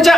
にち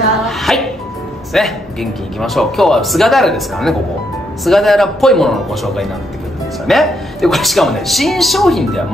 は。は。い。ですね。元気にいきましょう。今日は菅平ですからねここ。菅平っぽいもののご紹介になってくるんですよね。でこれしかもね新商品では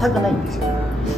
全くないんですよ。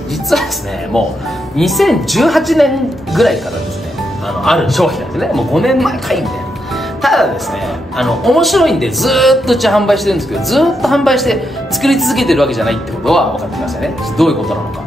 実はですねもう2018年ぐらいからですねあのある商品なんですね。もう5年前かいみたいな。ただですねあの面白いんでずーっとうちは販売してるんですけどずーっと販売して作り続けてるわけじゃないってことは分かってくださいね。どういうことなのか。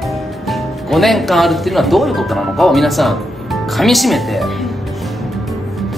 5年間あるっていうのはどういうことなのかを皆さん噛みしめて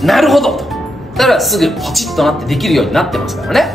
なるほどと。だからすぐポチッとなってできるようになってますからね。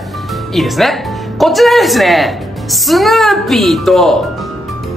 いいですね。こちらですねスヌーピーと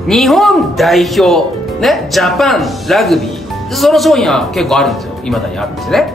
日本代表ねジャパンラグビー。その商品は結構あるんですよ。いまだにあるんですよね。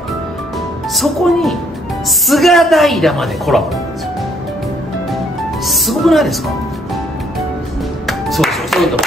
そこに菅平までコラボなんですよ。すごくないですか？そうそうそういうと。こ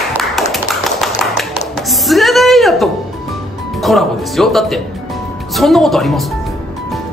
菅平とコラボですよ。だってそんなことあります？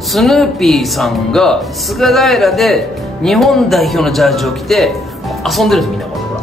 スヌーピーさんが菅平で日本代表のジャージを着て遊んでるんですみんなこほら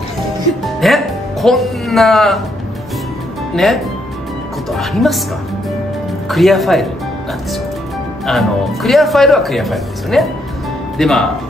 ね？こんなね？ことありますか？クリアファイルなんですよ。あのクリアファイルはクリアファイルですよね。でまあ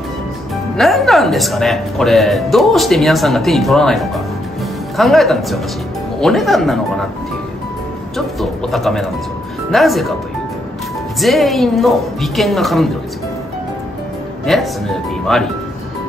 何なんですかね？これどうして皆さんが手に取らないのか。考えたんですよ私。お値段なのかなっていうちょっとお高めなんですよ。なぜかというと全員の利権が絡んでるわけですよ。ねスヌーピーもあり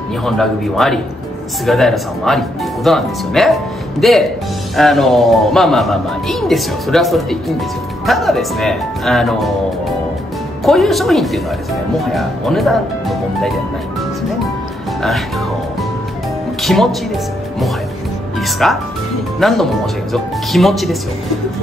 日本ラグビーもあり菅平さんもありっていうことなんですよね。であのー、まあまあまあまあいいんですよ。それはそれでいいんですよ。ただですねあのー、こういう商品っていうのはですねもはやお値段の問題ではないんですね。あの、気持ちですよねもはや。いですか？何度も申し上げますよ。気持ちですよ。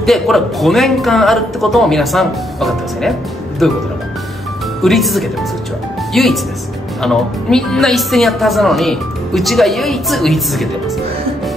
でこれは5年間あるってことも皆さん分かってくださいね。どういうことなのか。売り続けてますうちは。唯一です。あのみんな一斉にやったはずなのにうちが唯一売り続けてます。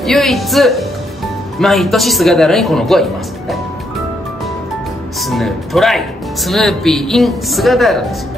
唯一毎年菅平にこの子はいます。スヌートライ。スヌーピー in 菅平ですよ。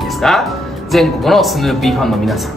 いいですか？全国のスヌーピーファンの皆さん。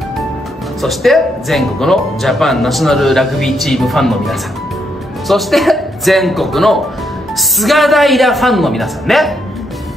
そして全国のジャパンナショナルラグビーチームファンの皆さん。そして全国の菅平ファンの皆さんね。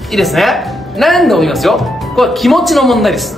いいですね。何度も言いますよ。これは気持ちの問題です。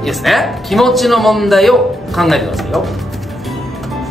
いいですね。気持ちの問題を考えてくださいよ。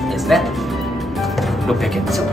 いいですね。600円ですよ。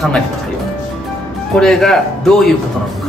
考えてくださいよ。これがどういうことなのか。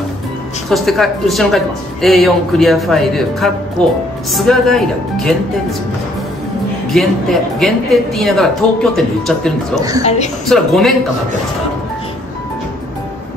そしてか後ろに書いてます。A4 クリアファイルかっこ菅平限定ですよ。限定限定って言いながら東京店で言っちゃってるんですよ。それは5年間経ってますから。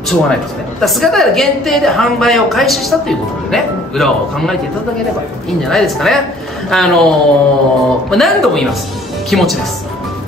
しょうがないですね。だから菅平限定で販売を開始したということでね裏を考えていただければいいんじゃないですかね。あのー、何度も言います。気持ちです。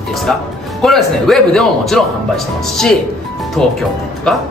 いいですかこれはですねウェブでももちろん販売してますし東京店とか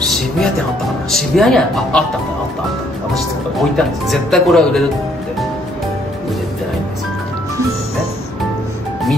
渋谷店あったかな。渋谷にはああったんだあったあった。私置いてあるんです。絶対これは売れる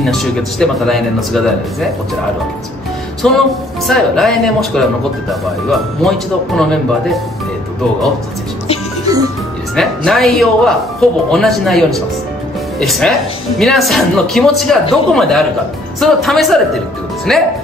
んな集結してまた来年の菅平ですねこちらあるわけですよ。その際は来年もしこれが残ってた場合はもう一度このメンバーで、えーと、動画を撮影します。いいですね。内容はほぼ同じ内容にします。いいですね。皆さんの気持ちがどこまであるか。それを試されてるってことですね。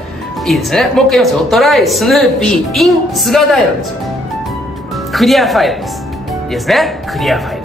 いいですね。もう一回言いますよ。トライスヌーピー in 菅平ですよ。クリアファイルです。いいですね。クリアファイル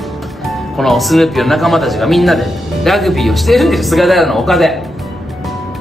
このスヌーピーの仲間たちがみんなでラグビーをしているんです菅平の丘で。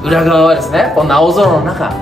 裏側はですねこんな青空の中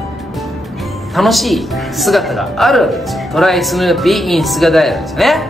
楽しい姿があるわけですよ。トライスヌーピー in 菅平ですよね。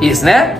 いいですね。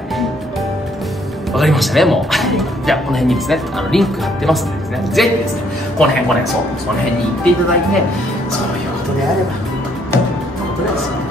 わかりましたねもう。じゃあこの辺にですねあのリンク貼ってますんでですね。ぜひですねこの辺この辺そうその辺に行っていただいてそういうことであればことですよ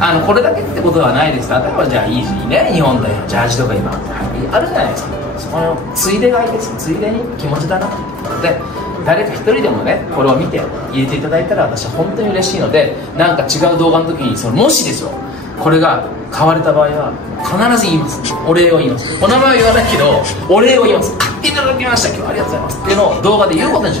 あのこれだけってことはないです。例えばじゃあイージーね日本代表ジャージとか今あるじゃないですか。そのついで買いいです。ついでに気持ちだな。ってことで誰か一人でもねこれを見て入れていただいたら私は本当に嬉しいのでなんか違う動画の時にそのもしですよこれが買われた場合は必ず言います。お礼を言います。お名前は言わないけどお礼を言います。買っていただきました今日ありがとうございます。っていうのを動画で言うことにし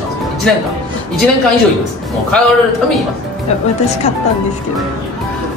ます。1年間。1年間以上言います。もう買われるために言います。私買ったんですけど。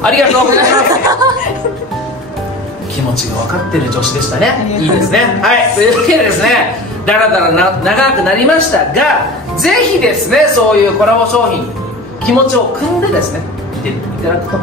ありがとうございます。気持ちが分かってる女子でしたね。いいですね。はい。というわけでですね。だらだらな長くなりましたがぜひですねそういうコラボ商品気持ちを組んでですね見ていただくと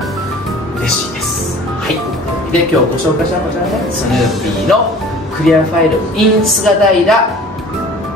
嬉しいです。はい。で今日ご紹介したこちらね。スヌーピーのクリアファイル in 菅平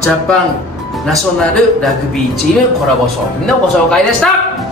ジャパンナショナルラグビーチームコラボ商品のご紹介でした